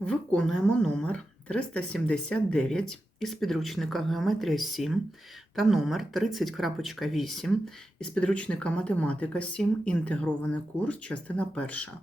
Виконуємо номер 379 із підручника Геометрія 7 та номер 30.8 із підручника Математика 7. Інтегрований курс, частина перша.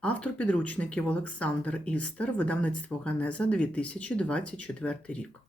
Автор підручників Олександр Істер, видавництво Генеза 2024 рік.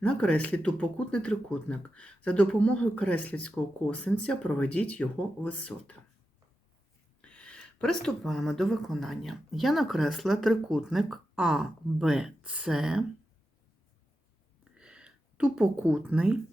Накресліть тупокутний трикутник. За допомогою креслівського косинця проведіть його висоти. Приступаємо до виконання. Я накреслила трикутник А, Б, С, тупокутний,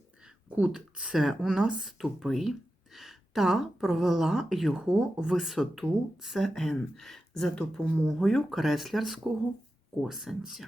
кут С у нас тупий, та провела його висоту СН за допомогою креслярського косинця.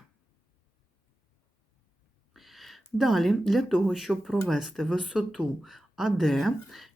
Далі, для того, щоб провести висоту АД,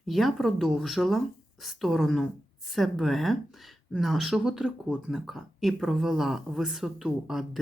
я продовжила сторону СБ нашого трикутника і провела висоту АД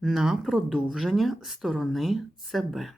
на продовження сторони СБ.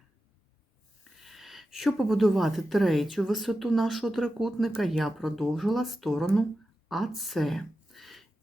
Щоб побудувати третю висоту нашого трикутника, я продовжила сторону АС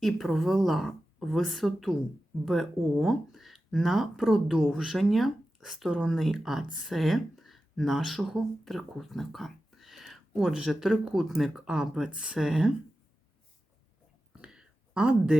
і провела висоту БО на продовження сторони АС нашого трикутника. Отже, трикутник АБЦ, АД,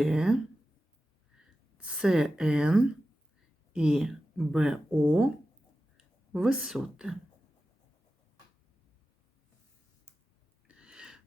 СН і БО висоти.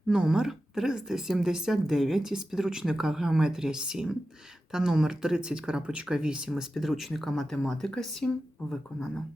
Номер 379 із підручника Геометрія 7 та номер 30.8 із підручника Математика 7 виконано.